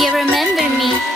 You remember me.